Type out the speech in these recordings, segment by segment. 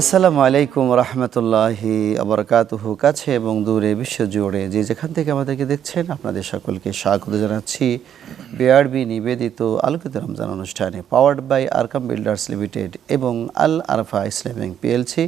আসসালামু আলাইকুম রহমতুল্লাহি আবরকাতুহু কাছে এবং দূরে বিশ্ব জুড়ে যে যেখান থেকে আমাদেরকে দেখছেন, আপনাদের সকলকে স্বাগত জানাচ্ছি। বিআরবি নিবেদিত আলোকিত রমজান অনুষ্ঠানে powered by Arkam builders limited এবং Al Arafa Islam bank PLC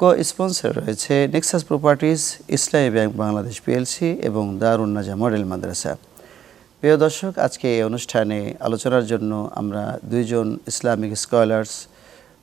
co sponsor রয়েছে Nexus properties Islami bank Bangladesh PLC এবং দারুণ নাজা মডেল মাদ্রাসা। প্রিয় দর্শক, আজকে এই অনুষ্ঠানে আলোচনার জন্য আমরা দুইজন ইসলামিক স্কলার্স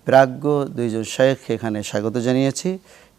প্রাজ্ঞ দুইজন শেখ এখানে স্বাগত জানিয়েছি।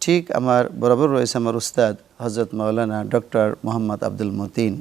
ঠিক আমার বরাবর রয়েছে আমার উস্তাদ হজরত মাওলানা doctor Mohammad Abdul Matin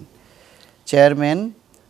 chairman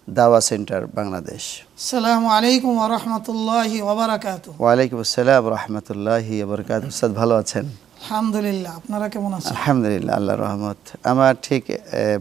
Dawah centre Bangladesh. আসসালামু আলাইকুম ওরহমতুল্লাহ ওবরাকাত ওয়ালাইকুম আসসালাম রহমতুল্লাহি আবরকাত উস্তাদ ভালো আছেন? আলহামদুলিল্লাহ আপনারা কেমন আছেন? আলহামদুলিল্লাহ আল্লাহ রহমত। আমার ঠিক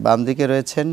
বাম দিকে রয়েছেন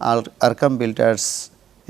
আর আরকাম বিল্ডার্স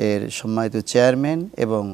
এর সম্মানিত চেয়ারম্যান এবং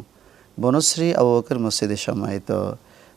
বনশ্রী আবু বকর মসজিদের সম্মানিত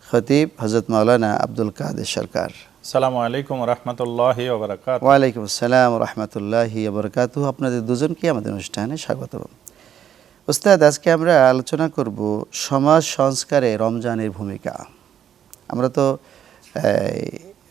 খতিব হজরত মাওলানা আব্দুল কাদের সরকার। সালামু আলাইকুম রহমতুল্লাহ ওয়ালাইকুম আসসালাম রহমতুল্লাহি আবরকাতু আপনাদের দুজনকে আমাদের অনুষ্ঠানে স্বাগত। উস্তাদ আজকে আমরা আলোচনা করব সমাজ সংস্কারে রমজানের ভূমিকা। আমরা তো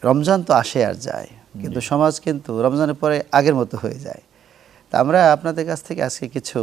রমজান তো আসে আর যায় কিন্তু সমাজ কিন্তু রমজানের পরে আগের মতো হয়ে যায়। তা আমরা আপনাদের কাছ থেকে আজকে কিছু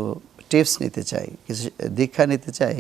টিপস নিতে চাই, কিছু দীক্ষা নিতে চাই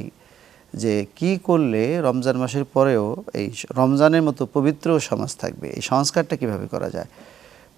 যে কি করলে রমজান মাসের পরেও এই রমজানের মতো পবিত্র সমাজ থাকবে, এই সংস্কারটা কীভাবে করা যায়?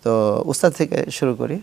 তো উস্তাদ থেকে শুরু করি।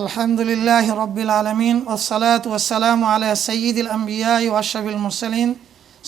আলহামদুলিল্লাহ রব্বিল আলমিন ওসালাত ওসালাম আলা সঈদুল আম্বিয়া ওয়াশাবিল মুরসালিন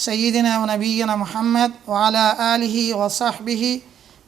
সঈদিনা নবীনা মোহাম্মদ ওয়ালা আলিহি ওসাহবিহি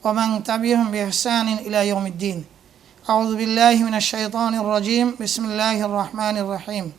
ওমং তাবিহম বিহসান ইলা ইয়মিদ্দিন أعوذ بالله من الشيطان الرجيم بسم الله الرحمن الرحيم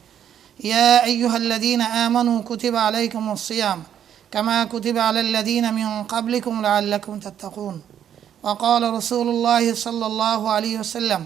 يا أيها الذين آمنوا كتب عليكم الصيام كما كتب على الذين من قبلكم لعلكم تتقون وقال رسول الله صلى الله عليه وسلم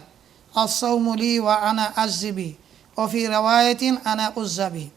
الصوم لي وأنا أجزبي وفي رواية أنا أزبي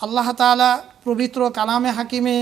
আল্লাহ তাআলা পবিত্র কালামে হাকিমে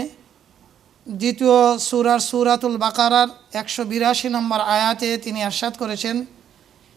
দ্বিতীয় সুরার সুরাতুল বাকারার একশো বিরাশি নম্বর আয়াতে তিনি আরশাদ করেছেন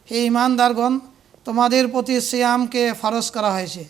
হে ইমানদারগণ, তোমাদের প্রতি সিয়ামকে ফরজ করা হয়েছে।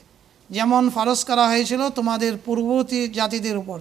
যেমন ফরজ করা হয়েছিল তোমাদের পূর্ববর্তী জাতিদের উপর,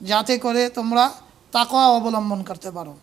যাতে করে তোমরা তাকওয়া অবলম্বন করতে পারো।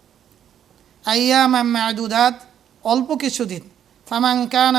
আইয়াম মাদুদাত, অল্প কিছুদিন ফামান কান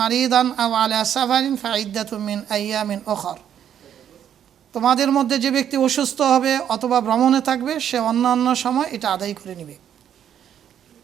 মারিদান আও আলা সাফারিন মিন আইয়ামিন ওখর। তোমাদের মধ্যে যে ব্যক্তি অসুস্থ হবে অথবা ভ্রমণে থাকবে, সে অন্যান্য সময় এটা আদায় করে নেবে।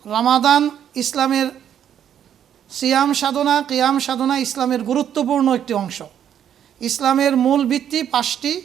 রমাদান ইসলামের সিয়াম সাধনা, কিয়াম সাধনা ইসলামের গুরুত্বপূর্ণ একটি অংশ। ইসলামের মূল ভিত্তি পাঁচটি।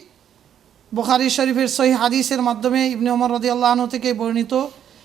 বুখারি শরীফের সহি হাদিসের মাধ্যমে ইবনে ওমর রদিয়াল্লাহন থেকে বর্ণিত।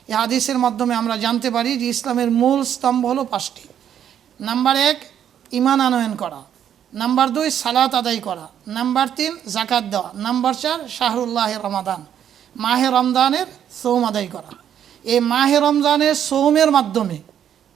এই হাদিসের মাধ্যমে আমরা জানতে পারি যে ইসলামের মূল স্তম্ভ হলো পাঁচটি। নাম্বার এক ইমান আনয়ন করা। নাম্বার দুই, সালাত আদায় করা। নাম্বার তিন জাকাত দেওয়া। নাম্বার চার, শাহরুল্লাহ রমাদান। মাহে রমজানের সৌম আদায় করা। এই মাহে রমজানের সৌমের মাধ্যমে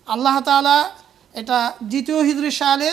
আল্লাহ তালা এটা দ্বিতীয় হিজরি সালে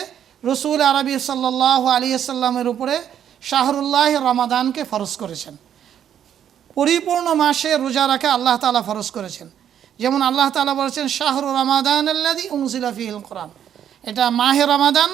রসুল আরবি সাল্লাহ আলী সাল্লামের উপরে শাহরুল্লাহ রমাদানকে ফরজ করেছেন। পরিপূর্ণ মাসে রোজা রাখা আল্লাহ তালা ফরজ করেছেন। যেমন আল্লাহ তালা বলেছেন, শাহরু রমাদান আল্লাদি উমজিলাফিল কোরআন এটা মাহে রমাদান,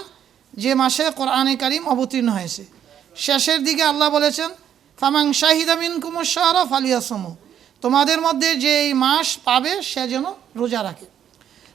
যে মাসে কোরআনে কারিম অবতীর্ণ হয়েছে। শেষের দিকে আল্লাহ বলেছেন ফামাং শাহিদামিন কুমুর শাহরফ আলিয়াসমু তোমাদের মধ্যে যে এই মাস পাবে, সে যেন রোজা রাখে।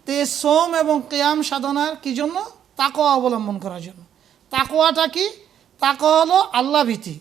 তো সোম এবং কেয়াম সাধনার কি জন্য? তাকোয়া অবলম্বন করার জন্য। তাকোয়াটা কি? তাকোয়া হলো আল্লাহ ভীতি।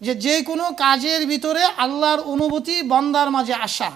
যে যে কোনো কাজের ভিতরে আল্লাহর অনুভূতি বন্দার মাঝে আসা।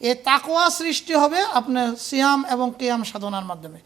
এ তাকোয়া সৃষ্টি হবে আপনার সিয়াম এবং কেয়াম সাধনার মাধ্যমে।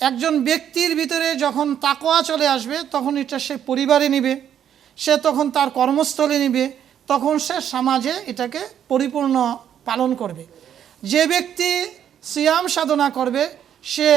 একজন ব্যক্তির ভিতরে যখন তাকোয়া চলে আসবে, তখন এটা সে পরিবারে নিবে, সে তখন তার কর্মস্থলে নিবে, তখন সে সমাজে এটাকে পরিপূর্ণ পালন করবে। যে ব্যক্তি সিয়াম সাধনা করবে, সে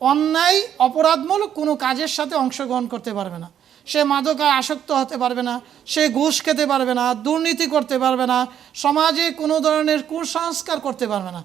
অন্যায়, অপরাধমূলক কোনো কাজের সাথে অংশগ্রহণ করতে পারবে না। সে মাদকা আসক্ত হতে পারবে না, সে ঘুষ খেতে পারবে না, দুর্নীতি করতে পারবে না, সমাজে কোনো ধরনের কুসংস্কার করতে পারবে না।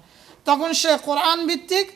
তখন সে কোরআন ভিত্তিক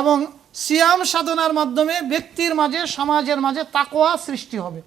এবং সিয়াম সাধনার মাধ্যমে ব্যক্তির মাঝে, সমাজের মাঝে তাকোয়া সৃষ্টি হবে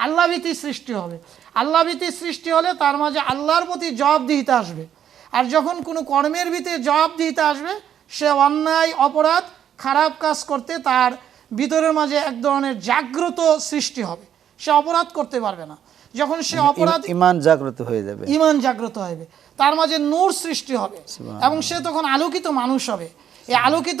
আল্লাভীতি সৃষ্টি হবে। আল্লাভীতি সৃষ্টি হলে তার মাঝে আল্লাহর প্রতি জবাবদিহিতা আসবে। আর যখন কোনো কর্মের ভিতরে জবাবদিহিতা আসবে সে অন্যায় অপরাধ খারাপ কাজ করতে তার ভিতরের মাঝে এক ধরনের জাগ্রত সৃষ্টি হবে। সে অপরাধ করতে পারবে না। যখন সে অপরাধ ইমান জাগ্রত হয়ে যাবে। ইমান জাগ্রত হবে তার মাঝে নূর সৃষ্টি হবে এবং সে তখন আলোকিত মানুষ হবে। এই আলোকিত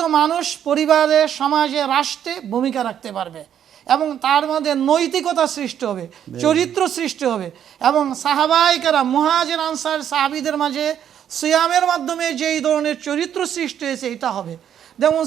মানুষ পরিবারে সমাজে রাষ্ট্রে ভূমিকা রাখতে পারবে এবং তার মধ্যে নৈতিকতা সৃষ্টি হবে চরিত্র সৃষ্টি হবে এবং সাহাবাহিকেরা মুহাজির আনসার সাহাবিদের মাঝে সিয়ামের মাধ্যমে যেই ধরনের চরিত্র সৃষ্টি হয়েছে এটা হবে। যেমন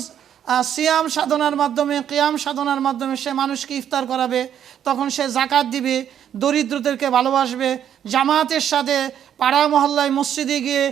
সিয়াম সাধনার মাধ্যমে কিয়াম সাধনার মাধ্যমে সে মানুষকে ইফতার করাবে তখন সে জাকাত দিবে দরিদ্রদেরকে ভালোবাসবে জামাতের সাথে পাড়া মহল্লায় মসজিদে গিয়ে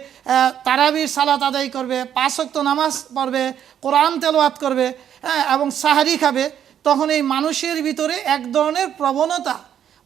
তারাবির সালাত আদায় করবে পাঁচক্ত নামাজ পড়বে কোরআন তেলাওয়াত করবে হ্যাঁ এবং সাহারি খাবে তখন এই মানুষের ভিতরে এক ধরনের প্রবণতা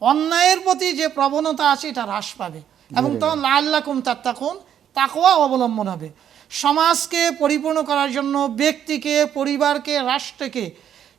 অন্যায়ের প্রতি যে প্রবণতা আছে এটা হ্রাস পাবে। এবং তখন লাল্লাকুম তাত্তাকুন তাকওয়া অবলম্বন হবে। সমাজকে পরিপূর্ণ করার জন্য ব্যক্তিকে পরিবারকে রাষ্ট্রকে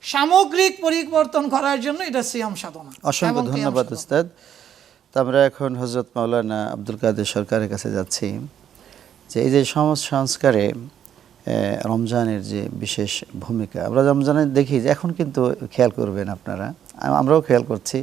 সামগ্রিক পরিবর্তন করার জন্য এটা সিয়াম সাধনা। অসংখ্য ধন্যবাদ। উস্তাদ। আমরা এখন হজরত মাওলানা আব্দুল কাদের সরকারের কাছে যাচ্ছি। যে এই যে সমাজ সংস্কারে রমজানের যে বিশেষ ভূমিকা আমরা রমজানে দেখি যে এখন কিন্তু খেয়াল করবেন আপনারা আমরাও খেয়াল করছি।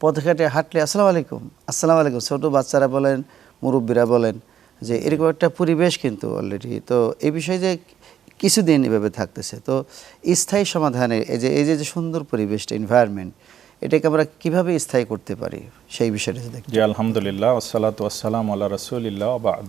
পথঘাটে হাঁটলে আসসালামু আলাইকুম আসসালামু আলাইকুম ছোটো বাচ্চারা বলেন মুরব্বীরা বলেন যে এরকম একটা পরিবেশ কিন্তু অলরেডি তো এই বিষয়ে যে কিছুদিন এভাবে থাকতেছে, তো স্থায়ী সমাধানে এই যে এই যে সুন্দর পরিবেশটা এনভায়রনমেন্ট এটাকে আমরা কীভাবে স্থায়ী করতে পারি? সেই বিষয়টা একটু- জি, আলহামদুলিল্লাহ ওসালাত ওয়াসালাম আল্লাহ রসুলিল্লাহ বাদ।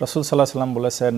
রসুল সাল্লাহ সাল্লাম বলেছেন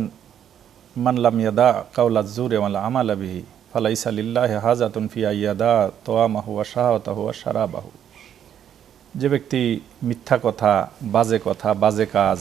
মানলাম ইয়াদা কাউলা জুর এমালা আমাল আবিহি ফালাইসা লিল্লাহ হাজাতুন ফিয়া ইয়াদা তোয়া মাহুয়া শাহতাহুয়া সারাবাহু যে ব্যক্তি মিথ্যা কথা বাজে কথা বাজে কাজ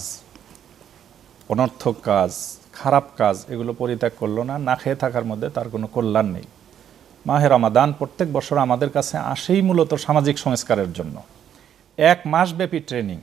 অনর্থক কাজ খারাপ কাজ এগুলো পরিত্যাগ করল না না খেয়ে থাকার মধ্যে তার কোনো কল্যাণ নেই। মাহে রমাদান প্রত্যেক বছর আমাদের কাছে আসেই মূলত সামাজিক সংস্কারের জন্য। এক মাসব্যাপী ট্রেনিং।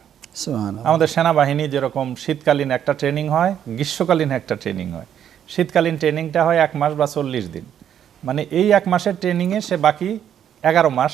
আমাদের সেনাবাহিনী যেরকম শীতকালীন একটা ট্রেনিং হয় গ্রীষ্মকালীন একটা ট্রেনিং হয়। শীতকালীন ট্রেনিংটা হয় এক মাস বা চল্লিশ দিন। মানে এই এক মাসের ট্রেনিংয়ে সে বাকি এগারো মাস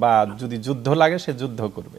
বা যদি যুদ্ধ লাগে সে যুদ্ধ করবে।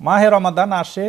মাহে রমাদান আসে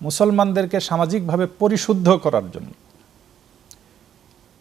মুসলমানদেরকে সামাজিকভাবে পরিশুদ্ধ করার জন্য।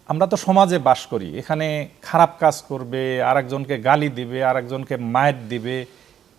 আমরা তো সমাজে বাস করি, এখানে খারাপ কাজ করবে, আরেকজনকে গালি দিবে, আরেকজনকে মায়ের দিবে,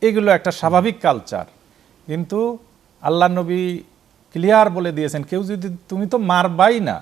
এগুলো একটা স্বাভাবিক কালচার কিন্তু আল্লাহ নবী ক্লিয়ার বলে দিয়েছেন, কেউ যদি, তুমি তো মারবাই না,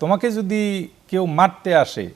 তোমাকে যদি কেউ মারতে আসে,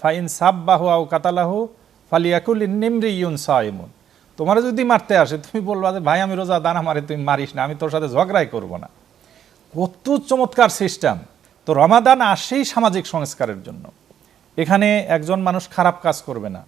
ফাইন সাব্বাহু আও কাতালাহু, ফালিয়াকুল নিমরি ইউন সাইমুন। তোমার যদি মারতে আসে তুমি বলবা যে ভাই আমি রোজা দানা মারে তুমি মারিস না আমি তোর সাথে ঝগড়াই করব না। কত চমৎকার সিস্টেম তো রমাদান আসেই সামাজিক সংস্কারের জন্য। এখানে একজন মানুষ খারাপ কাজ করবে না।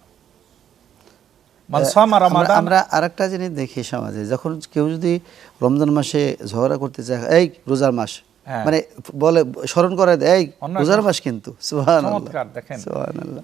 আমরা- আরেকটা জিনিস দেখি সমাজে যখন কেউ যদি রমজান মাসে ঝগড়া করতে চায় এই রোজার মাস। হ্যাঁ। মানে বলে স্মরণ করে দেয় এই রোজার মাস কিন্তু।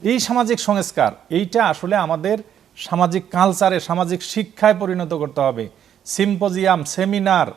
এই সামাজিক সংস্কার এইটা আসলে আমাদের সামাজিক কালচারে সামাজিক শিক্ষায় পরিণত করতে হবে। সিম্পোজিয়াম সেমিনার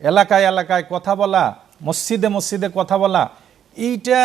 এলাকায় এলাকায় কথা বলা, মসজিদে মসজিদে কথা বলা, এইটা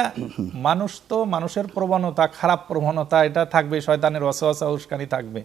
মানুষ তো মানুষের প্রবণতা, খারাপ প্রবণতা, এটা থাকবে, শয়তানের অসহসা উস্কানি থাকবে।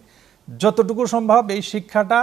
যতটুকু সম্ভব এই শিক্ষাটা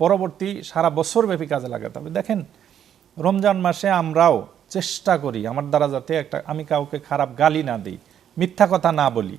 পরবর্তী সারা বছর ব্যাপী কাজে লাগাতে হবে। দেখেন, রমজান মাসে আমরাও চেষ্টা করি, আমার দ্বারা যাতে একটা, আমি কাউকে খারাপ গালি না দিই, মিথ্যা কথা না বলি।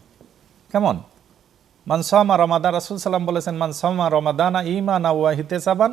কেমন? মানসামা রমাদান রাসুল সাল্লাম বলেছেন মানসামা রমাদানা ইমান ওয়াহিতে সাবান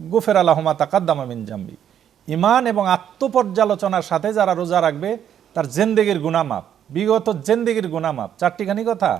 গুফের আলহমা তাকাদ্দামা মিন জাম্বি। ইমান এবং আত্মপর্যালোচনার সাথে যারা রোজা রাখবে তার জেন্দেগির গুনামাপ বিগত জেন্দেগির গুনামাপ চারটিখানি কথা।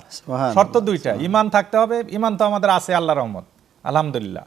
শর্ত দুইটা। ইমান থাকতে হবে। ইমান তো আমাদের আছে আল্লাহ রহমত। আলহামদুলিল্লাহ।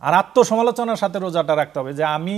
আর আত্মসমালোচনার সাথে রোজাটা রাখতে হবে যে আমি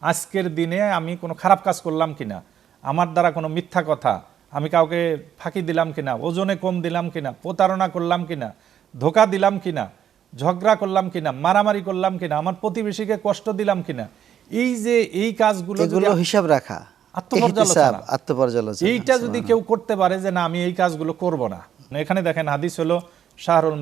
আজকের দিনে আমি কোনো খারাপ কাজ করলাম কিনা। আমার দ্বারা কোনো মিথ্যা কথা আমি কাউকে ফাঁকি দিলাম কিনা ওজনে কম দিলাম কিনা প্রতারণা করলাম কিনা ধোকা দিলাম কিনা ঝগড়া করলাম কিনা মারামারি করলাম কিনা আমার প্রতিবেশীকে কষ্ট দিলাম কিনা এই যে এই কাজগুলো হিসাব রাখা আত্মপর্যালোচনা। এইটা যদি কেউ করতে পারে যে না আমি এই কাজগুলো করব না। এখানে দেখেন হাদিস হলো শাহরুল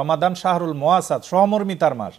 রমাদান শাহরুল মোয়াসাদ সহমর্মিতার মাস।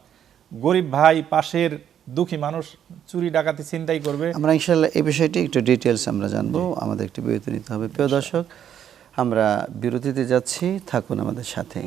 গরিব ভাই পাশের দুঃখী মানুষ চুরি ডাকাতি চিন্তাই করবে। আমরা ইনশাল্লাহ এই বিষয়টি একটু ডিটেলস আমরা জানব। আমাদের একটু বিরতি নিতে হবে। প্রিয় দর্শক আমরা বিরতিতে যাচ্ছি। থাকুন আমাদের সাথে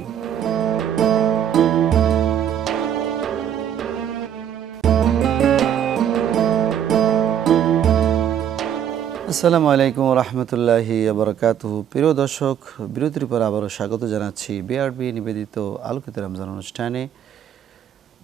আসসালামু আলাইকুম রহমতুল্লাহি আবরকাত প্রিয় দর্শক বিরতির পর আবারও স্বাগত জানাচ্ছি বিআরবি নিবেদিত আলোকিত রমজান অনুষ্ঠানে।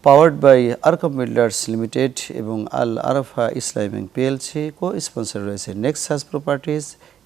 Powered by Arkam builders limited এবং Al Arafa Islamic PLC co sponsor রয়েছে Nexus properties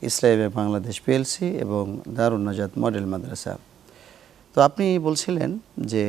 Islamic Bangladesh PLC এবং দারুণ নাজাত মডেল মাদ্রাসা তো আপনি বলছিলেন যে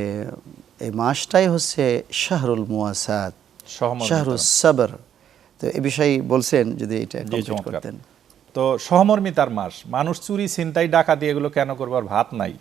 এই মাসটাই হচ্ছে শাহরুল মুয়াসাদ শাহরুল সাবর। তো এ বিষয়ে বলছেন যদি এটা কমপ্লিট করতেন। তো সহমর্মিতার মাস মানুষ চুরি ছিনতাই ডাকাতি এগুলো কেন করবার ভাত নাই?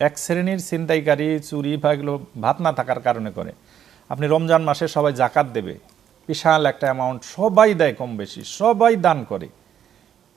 এক শ্রেণির ছিনতাইকারী চুরি বা এগুলো ভাত না থাকার কারণে করে। আপনি রমজান মাসে সবাই জাকাত দেবে। বিশাল একটা অ্যামাউন্ট সবাই দেয় কম বেশি সবাই দান করে।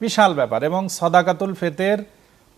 বিশাল ব্যাপার এবং সদাকাতুল ফেতের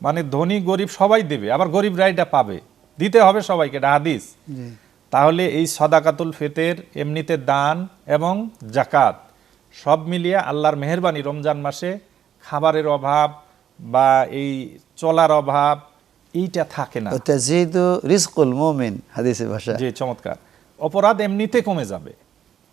মানে ধনী গরিব সবাই দেবে আবার গরিবরা এটা পাবে। দিতে হবে সবাইকে এটা হাদিস। তাহলে এই সদাকাতুল ফেতের এমনিতে দান এবং জাকাত সব মিলিয়ে আল্লাহর মেহরবানি রমজান মাসে খাবারের অভাব বা এই চলার অভাব এইটা থাকে না। তাজিদু রিজকুল মুমিন হাদিসের ভাষা। যে চমৎকার। অপরাধ এমনিতে কমে যাবে।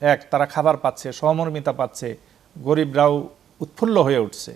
এক তারা খাবার পাচ্ছে সহমর্মিতা পাচ্ছে গরিবরাও উৎফুল্ল হয়ে উঠছে।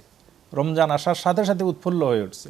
রমজান আসার সাথে সাথে উৎফুল্ল হয়ে উঠছে।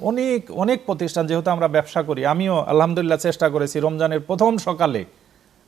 অনেক অনেক প্রতিষ্ঠান যেহেতু আমরা ব্যবসা করি আমিও আলহামদুলিল্লাহ চেষ্টা করেছি রমজানের প্রথম সকালে।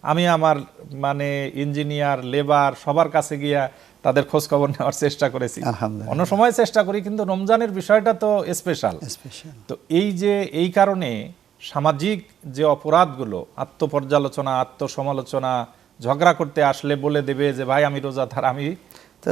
আমি আমার মানে ইঞ্জিনিয়ার লেবার সবার কাছে গিয়া তাদের খোঁজ খবর নেওয়ার চেষ্টা করেছি। অন্য সময় চেষ্টা করি কিন্তু রমজানের বিষয়টা তো স্পেশাল তো এই যে এই কারণে সামাজিক যে অপরাধগুলো আত্মপর্যালোচনা আত্মসমালোচনা ঝগড়া করতে আসলে বলে দেবে যে ভাই আমি রোজাদার আমি তো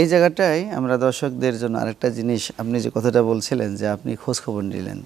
এই জায়গাটাই আমরা দর্শকদের জন্য আরেকটা জিনিস আপনি যে কথাটা বলছিলেন যে আপনি খোঁজ খবর নিলেন।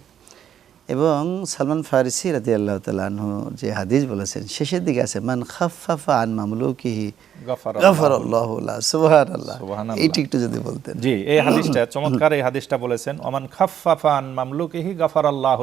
এবং সালমান ফারিসি রাদি আল্লাহ তালু যে হাদিস বলেছেন শেষের দিকে আছে মান খাফাফা আন মামলুকিহি গফার গফর আল্লাহ সুবহান আল্লাহ সুবহানাল্লাহ। এইটি একটু যদি বলতেন। জি এই হাদিসটা চমৎকার এই হাদিসটা বলেছেন ওমান খাফাফান মামলুকিহি গাফার আল্লাহ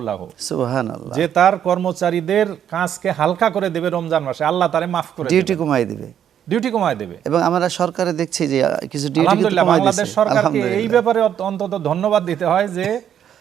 সুবহান যে তার কর্মচারীদের কাজকে হালকা করে দেবে রমজান মাসে আল্লাহ তারে মাফ করে ডিউটি কমাই দিবে। ডিউটি কমায় দেবে। এবং আমরা সরকারে দেখছি যে কিছু ডিউটি আলহামদুলিল্লাহ বাংলাদেশ সরকারকে এই ব্যাপারে অন্তত ধন্যবাদ দিতে হয় যে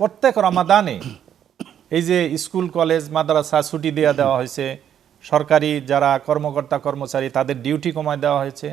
প্রত্যেক রমাদানে এই যে স্কুল কলেজ মাদ্রাসা ছুটি দেওয়া দেওয়া হয়েছে সরকারি যারা কর্মকর্তা কর্মচারী তাদের ডিউটি কমায় দেওয়া হয়েছে।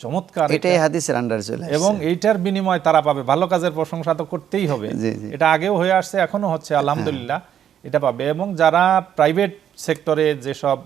চমৎকার এটাই হাদিসের আন্ডার চলে এবং এইটার বিনিময় তারা পাবে। ভালো কাজের প্রশংসা তো করতেই হবে। এটা আগেও হয়ে আসছে এখনও হচ্ছে আলহামদুলিল্লাহ এটা পাবে। এবং যারা প্রাইভেট সেক্টরে যেসব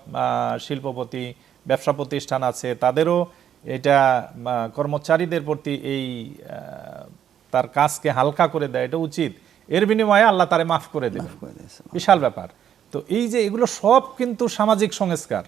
শিল্পপতি ব্যবসা প্রতিষ্ঠান আছে তাদেরও এটা কর্মচারীদের প্রতি এই তার কাজকে হালকা করে দেয়। এটা উচিত। এর বিনিময়ে আল্লাহ তারে মাফ করে দেবে বিশাল ব্যাপার। তো এই যে এগুলো সব কিন্তু সামাজিক সংস্কার।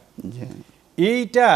এইটা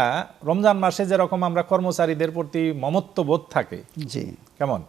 রমজান মাসে যেরকম আমরা কর্মচারীদের প্রতি মমত্ব বোধ থাকে জি। কেমন?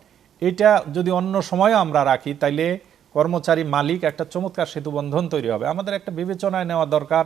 এটা যদি অন্য সময়ও আমরা রাখি তাইলে কর্মচারী মালিক একটা চমৎকার সেতু বন্ধন তৈরি হবে। আমাদের একটা বিবেচনায় নেওয়া দরকার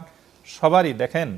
সবারই দেখেন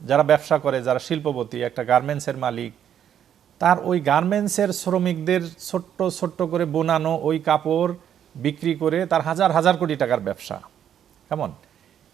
যারা ব্যবসা করে যারা শিল্পপতি একটা গার্মেন্টসের মালিক তার ওই গার্মেন্টসের শ্রমিকদের ছোট্ট ছোট্ট করে বোনানো ওই কাপড় বিক্রি করে তার হাজার হাজার কোটি টাকার ব্যবসা। কেমন?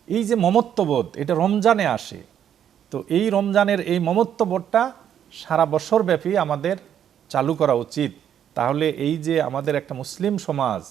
এই যে মমত্ববোধ এটা রমজানে আসে। তো এই রমজানের এই মমত্ববোধটা সারা বছর ব্যাপী আমাদের চালু করা উচিত। তাহলে এই যে আমাদের একটা মুসলিম সমাজ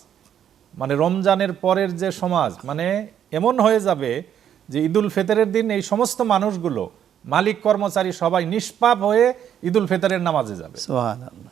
মানে রমজানের পরের যে সমাজ মানে এমন হয়ে যাবে যে ঈদুল ফিতরের দিন এই সমস্ত মানুষগুলো মালিক কর্মচারী সবাই নিষ্পাপ হয়ে ঈদুল ফিতরের নামাজে যাবে।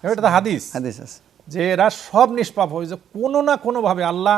এটা হাদিস। হাদিস আছে। যে এরা সব নিষ্পাপ হয়ে যে কোনো না কোনোভাবে আল্লাহ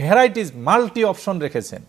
ভ্যারাইটিস মাল্টি অপশন রেখেছেন।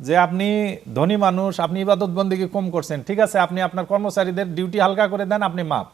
যে আপনি ধনী মানুষ আপনি ইবাদত বন্দিকে কম করছেন ঠিক আছে আপনি আপনার কর্মচারীদের ডিউটি হালকা করে দেন আপনি মাপ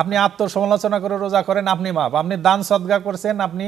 আপনি আত্মসমালোচনা করে রোজা করেন আপনি মাপ আপনি দান সদগা করছেন আপনি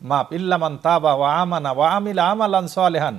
মাপ ইল্লামান তাবা ওয়া আমানা ওয়া আমিলা আমালান সালিহান।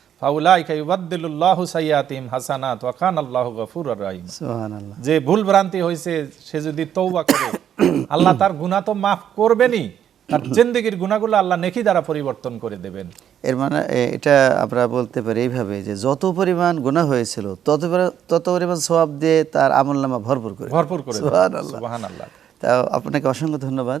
যে ভুল ভ্রান্তি হয়েছে সে যদি তৌবা করে আল্লাহ তার গুনাহ তো মাফ করবেনই। তার জিন্দগির গুনাহগুলো আল্লাহ নেকি দ্বারা পরিবর্তন করে দেবেন। এর মানে এটা আমরা বলতে পারি এইভাবে যে যত পরিমাণ গুনাহ হয়েছিল তত তত পরিমাণ সওয়াব দিয়ে তার আমল নামা ভরপুর করে ভরপুর করে। সুবহানাল্লাহ। তা আপনাকে অসংখ্য ধন্যবাদ।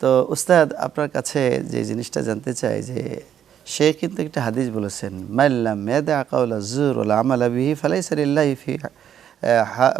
তো উস্তাদ আপনার কাছে যে জিনিসটা জানতে চাই যে সে কিন্তু একটা হাদিস বলেছেন মাল্লাম মেদা আকাউলা জুর ওলা আমালা বিহি ফালাইসারিল্লাহ ফি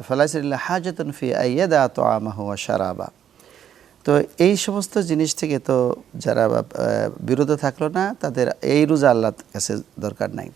ফালাইসারিল্লাহ হাজতুন ফি আইয়াদা তো আমাহ শারাবা। তো এই সমস্ত জিনিস থেকে তো যারা বিরত থাকল না তাদের এই রোজা আল্লাহ কাছে দরকার নাই।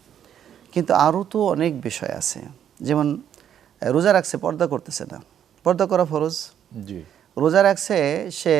কিন্তু আরও তো অনেক বিষয় আছে। যেমন রোজা রাখছে পর্দা করতেছে না। পর্দা করা ফরজ? জি। রোজা রাখছে সে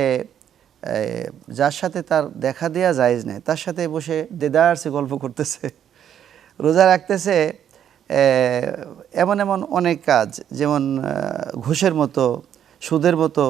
যার সাথে তার দেখা দেওয়া জায়েজ নেই, তার সাথে বসে দেদার সে গল্প করতেছে। রোজা রাখতেছে এমন এমন অনেক কাজ, যেমন ঘুষের মতো, সুদের মতো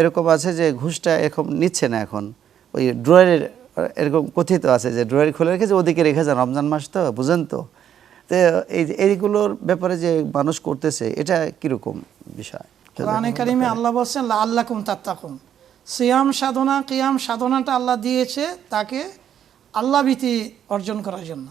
এরকম আছে যে ঘুষটা এরকম নিচ্ছে না এখন। ওই ড্রয়ারের, এরকম কথিত আছে যে ড্রয়ার খুলে রেখেছে ওদিকে রেখে যান, রমজান মাস তো, বুঝেন তো। তো, এই এইগুলোর ব্যাপারে যে মানুষ করতেছে, এটা কীরকম বিষয়? আল্লাহ বলছেন আল্লাহ কুম তাত্তাকুন। সিয়াম সাধনা, কিয়াম সাধনাটা আল্লাহ দিয়েছে তাকে আল্লাহ ভীতি অর্জন করার জন্য।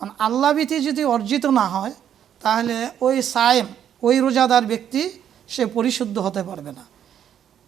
কারণ আল্লাহ ভীতি যদি অর্জিত না হয়, তাহলে ওই সায়েম, ওই রোজাদার ব্যক্তি সে পরিশুদ্ধ হতে পারবে না।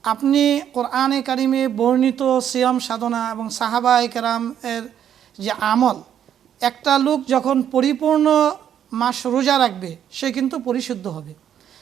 আপনি কোরআনে কারিমে বর্ণিত সিয়াম সাধনা এবং সাহাবা কেরাম এর যে আমল, একটা লোক যখন পরিপূর্ণ মাস রোজা রাখবে, সে কিন্তু পরিশুদ্ধ হবে।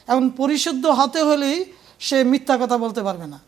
এখন পরিশুদ্ধ হতে হলেই সে মিথ্যা কথা বলতে পারবে না।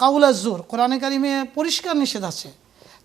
কাউলা জোর। কোরআনে কারিমে পরিষ্কার নিষেধ আছে।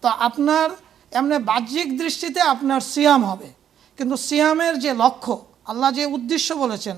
তো আপনার এমনি বাহ্যিক দৃষ্টিতে আপনার সিয়াম হবে। কিন্তু সিয়ামের যে লক্ষ্য, আল্লাহ যে উদ্দেশ্য বলেছেন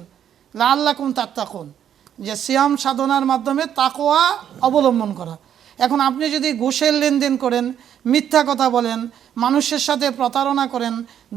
লা আল্লাকুম তাত্তাকুন, যে সিয়াম সাধনার মাধ্যমে তাকোয়া অবলম্বন করা। এখন আপনি যদি ঘুষের লেনদেন করেন, মিথ্যা কথা বলেন, মানুষের সাথে প্রতারণা করেন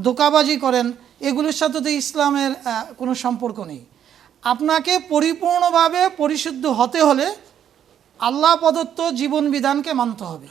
দোকাবাজি করেন, এগুলোর সাথে তো ইসলামের কোনো সম্পর্ক নেই। আপনাকে পরিপূর্ণভাবে পরিশুদ্ধ হতে হলে আল্লাহ প্রদত্ত জীবন বিধানকে মানতে হবে।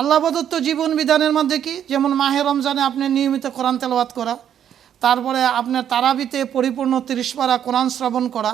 আল্লাহ প্রদত্ত জীবন বিধানের মধ্যে কি? যেমন মাহে রমজানে আপনি নিয়মিত কোরআন তেলাওয়াত করা, তারপরে আপনার তারাবিতে পরিপূর্ণ তিরিশ পারা কোরআন শ্রবণ করা।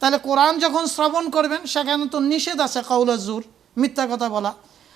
তাহলে কোরআন যখন শ্রবণ করবেন, সেখানে তো নিষেধ আছে জুর, মিথ্যা কথা বলা।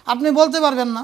আপনি বলতে পারবেন না।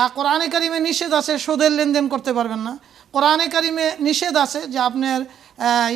আর কোরআনে কারিমে নিষেধ আছে, সুদের লেনদেন করতে পারবেন না। কোরআনে কারিমে নিষেধ আছে যে আপনার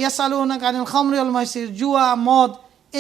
ইয়াসালুনা কারিম খামরিয়াল মাইসির জুয়া, মদ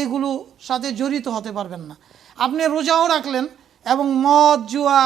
এগুলো সাথে জড়িত হতে পারবেন না। আপনি রোজাও রাখলেন এবং মদ, জুয়া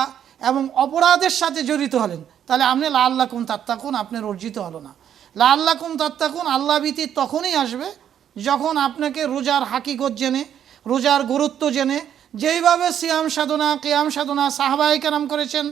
এবং অপরাধের সাথে জড়িত হলেন। তাহলে আপনি লা আল্লাহ কুম তাত্তাকুন আপনার অর্জিত হলো না। লা আল্লাহ কুম তাত্তাকুন, আল্লাহ ভীতি তখনই আসবে যখন আপনাকে রোজার হাকিকত জেনে, রোজার গুরুত্ব জেনে, যেইভাবে সিয়াম সাধনা, কেয়াম সাধনা সাহাবাই কেরাম করেছেন,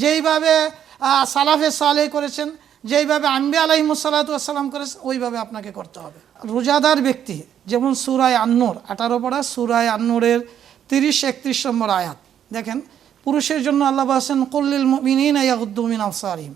যেইভাবে সালাফে সালে করেছেন, যেইভাবে আম্বি আলাইমুসাল্লাতাম করেছেন, ওইভাবে আপনাকে করতে হবে। রোজাদার ব্যক্তি, যেমন সুরায় আন্নুর, আঠারো পড়া সুরায় আন্নুরের তিরিশ, একত্রিশ নম্বর আয়াত। দেখেন, পুরুষের জন্য আল্লাহ বলছেন, কল্লিল মিনীন ইয়াকুদ্দুমিন আফসারিম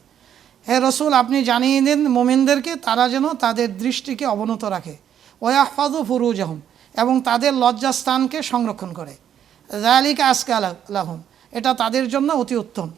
হে রসুল, আপনি জানিয়ে দিন, মোমিনদেরকে তারা যেন তাদের দৃষ্টিকে অবনত রাখে। ওয়াহফাদু ফুরুজাহম, এবং তাদের লজ্জাস্থানকে সংরক্ষণ করে। জালিকা আজকে আলাহম এটা তাদের জন্য অতি উত্তম।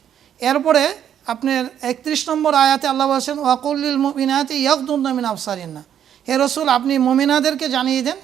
এরপরে আপনার একত্রিশ নম্বর আয়াতে আল্লাহ বলছেন ওয়াকুল্লিল মিনাতে ইয়াকুদ্দিন আফসারিন্না হে রসুল, আপনি মমিনাদেরকে জানিয়ে দেন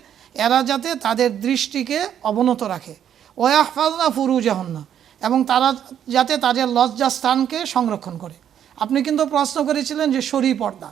এরা যাতে তাদের দৃষ্টিকে অবনত রাখে। ওয়াহফাদনা ফুরুজাহন্না। এবং তারা যাতে তাদের লজ্জাস্থানকে সংরক্ষণ করে। আপনি কিন্তু প্রশ্ন করেছিলেন যে শরী পর্দা।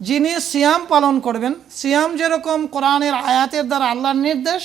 যিনি সিয়াম পালন করবেন, সিয়াম যেরকম কোরআনের আয়াতের দ্বারা আল্লাহর নির্দেশ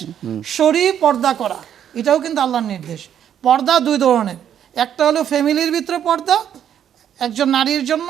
শরী পর্দা করা, এটাও কিন্তু আল্লাহর নির্দেশ। পর্দা দুই ধরনের। একটা হলো ফ্যামিলির ভিতরে পর্দা, একজন নারীর জন্য,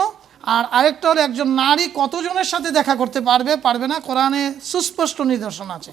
আর আরেকটা হলো একজন নারী কতজনের সাথে দেখা করতে পারবে পারবে না, কোরআনে সুস্পষ্ট নিদর্শন আছে।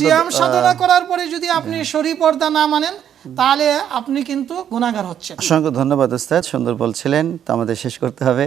সিয়াম সাধনা করার পরে যদি আপনি শরী পর্দা না মানেন তাহলে আপনি কিন্তু গুণাগার হচ্ছেন। অসংখ্য ধন্যবাদ উস্তাদ। সুন্দর বলছিলেন তো আমাদের শেষ করতে হবে।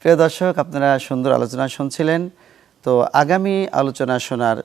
প্রিয় দর্শক আপনারা সুন্দর আলোচনা শুনছিলেন। তো আগামী আলোচনা শোনার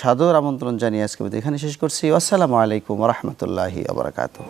সাদর আমন্ত্রণ জানিয়ে আজকে এখানে শেষ করছি। আসসালামু আলাইকুম রহমতুল্লাহি আবরাকাতুহ